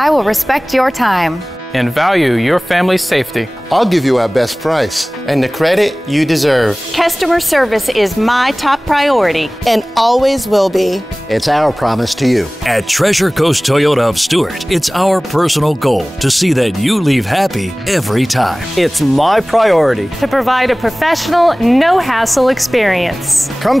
I will respect your time. and value your family's safety. I'll give you our best price. and the credit you deserve. Customer service is my top priority. and always will be. It's our promise to you. At Treasure Coast Toyota of Stuart, it's our personal goal to see that you leave happy every time. It's my priority. to provide a professional, no hassle experience. Come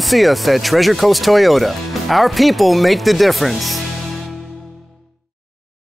see us at Treasure Coast Toyota. Our people make the difference.